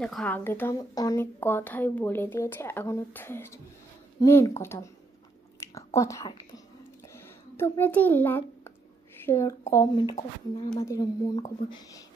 দেখো, আগে তো আমি অনেক কথাই বলে দিয়েছি, এখন হচ্ছে মেন কথা কথা আর কি। তোমরা যে লাইক শেয়ার কমেন্ট করো না, আমাদের মন খবর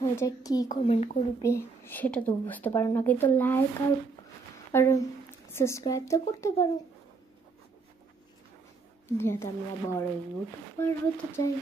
হয়ে যায় কী কমেন্ট করবে সেটা তো বুঝতে পারো না, কিন্তু লাইক আর আর সাবস্ক্রাইব তো করতে পারো। যাতে আমরা বড় ইউটিউবার হতে চাই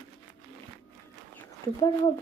ইউটিউবার হব।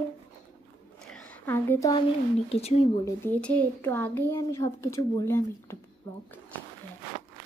আগে তো আমি অনেক কিছুই বলে দিয়েছি, একটু আগেই আমি সব কিছু বলে আমি একটু ব্লগ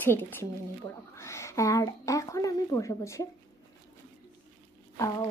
ছেড়েছি মিনি ব্লগ আর এখন আমি বসে বসে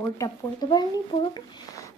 ওটা পড়তে পারিনি পুরোটা,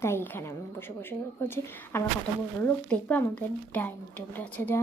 তাই এখানে আমি বসে বসে করছি। আমরা কত বড় লোক দেখবে, আমাদের ডাইনিং টেবিল আছে, যা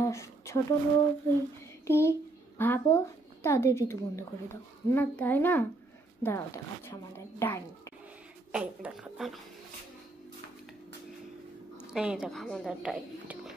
ছোটো লোকটি ভাবো, তাদের ঋতু বন্ধ করে দাও। না, তাই না? দাঁড়াও, দেখাচ্ছে আমাদের ডাইনিং এই দেখো। এই দেখো আমাদের ডাইনিং টেবিল